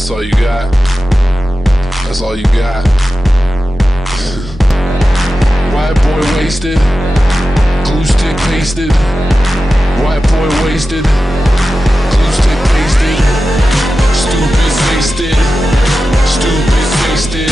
That's all you got. That's all you got. White boy wasted. Glue stick pasted. White boy wasted. Glue stick pasted. Stupid wasted. Stupid wasted.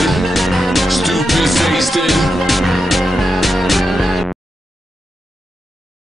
Stupid wasted.